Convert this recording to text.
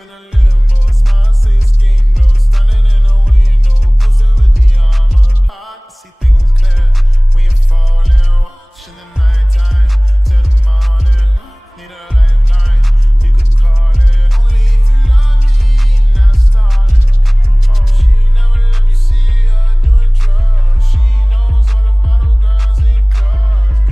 and I